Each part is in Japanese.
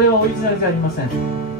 これはオリジナルじゃありません、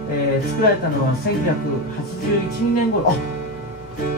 えー、作られたのは1981年頃。あ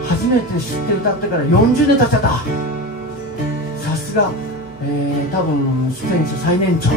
初めて知って歌ってから40年経っちゃった。さすが、えー、多分出演者最年長。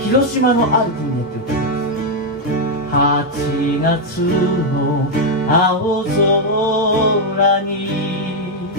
広島のある国へって歌います8月の青空に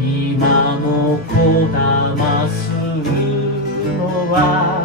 今もこだまするのは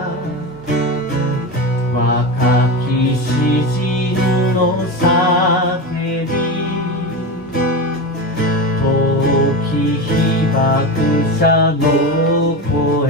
者の声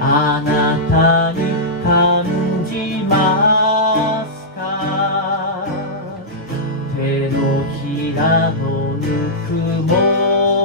あなたに感じますか？手のひらのぬくも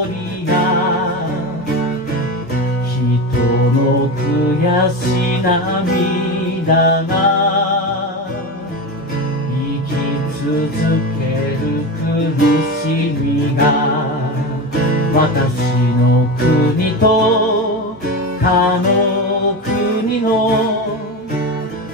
りが人の悔し涙が生き続ける苦しみが私の国とかの国の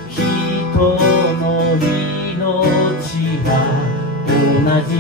人の命は同じ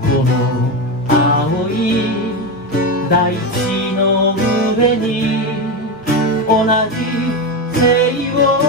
この青い大地の上に同じ生を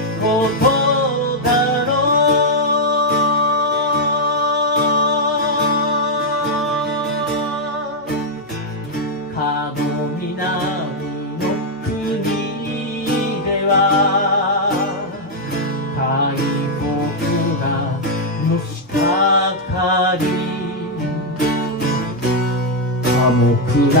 寡黙な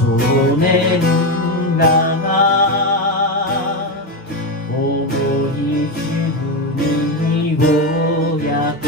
少年らが重い自分にを焼く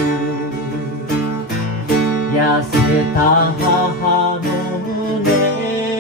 痩せた母の胸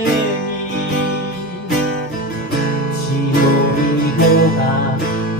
に白い子が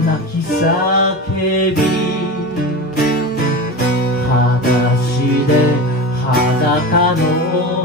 泣き叫び。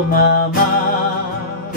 のまま。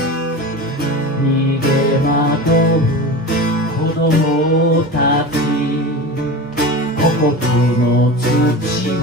逃げ惑う子供たち。故国の土を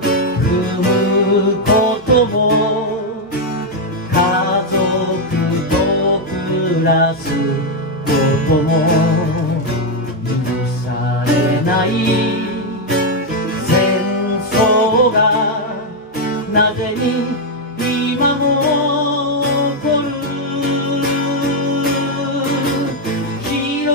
踏むことも。家族と暮らすことも。許されない。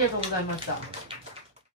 ありがとうございました。